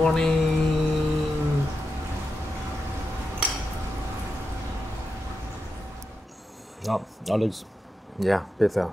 morning. Ja, Alex, Ja, Peter.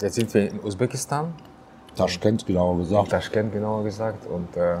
Jetzt sind wir in Usbekistan, Taschkent genauer gesagt. Taschkent genauer gesagt, und äh,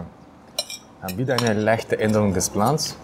haben wieder eine leichte Änderung des Plans,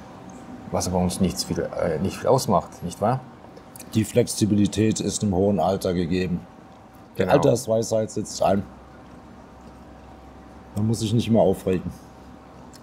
was aber uns nicht viel, äh, nicht viel ausmacht, nicht wahr? Die Flexibilität ist im hohen Alter gegeben. Die Genau. Altersweisheit sitzt ein. Man muss sich nicht mehr aufregen.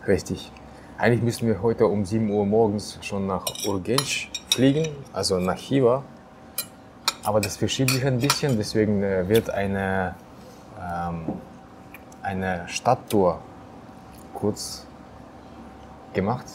Richtig. Eigentlich müssten wir heute um 7 Uhr morgens schon nach Urgench fliegen, also nach Chiva. Aber das verschiebt sich ein bisschen, deswegen äh, wird eine, ähm, eine Stadttour kurz gemacht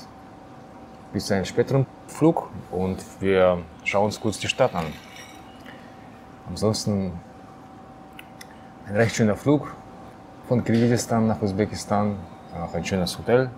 bis zu einem späteren Flug und wir schauen uns kurz die Stadt an. Ansonsten ein recht schöner Flug von Kirgisistan nach Usbekistan, auch ein schönes Hotel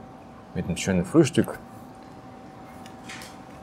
mit einem schönen Frühstück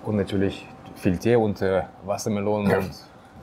und natürlich viel Tee und äh, Wassermelonen und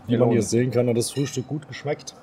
Wie man hier sehen kann, hat das Frühstück gut geschmeckt.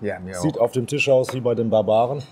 Ja, mir Sieht auch. auf dem Tisch aus wie bei den Barbaren.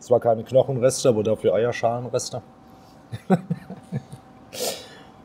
Zwar keine Knochenreste, aber dafür Eierschalenreste.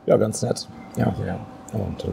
ja, ganz nett. Ja. Ja. Und äh,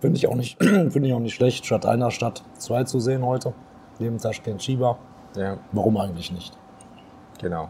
finde ich, auch nicht- finde ich auch nicht schlecht, statt einer Stadt zwei zu sehen heute. Neben Taschkent Chiba. ja, Warum eigentlich nicht? genau.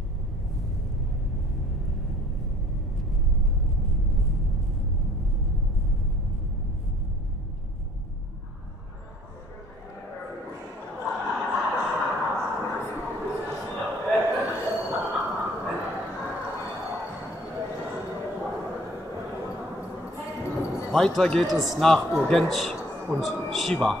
Weiter geht es nach Urgench und Shiva.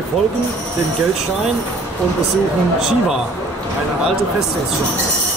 Wir folgen dem Geldstein und besuchen Shiva, eine alte Festungsstadt.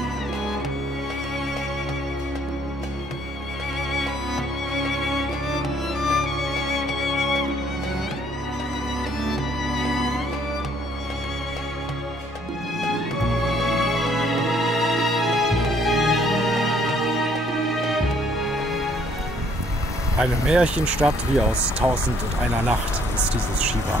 Eine Märchenstadt wie aus Tausend und einer Nacht ist dieses Shiva.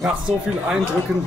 Nach so vielen Eindrücken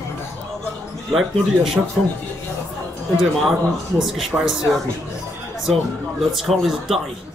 bleibt nur die Erschöpfung und der Magen muss gespeist werden. So, let's call it a die.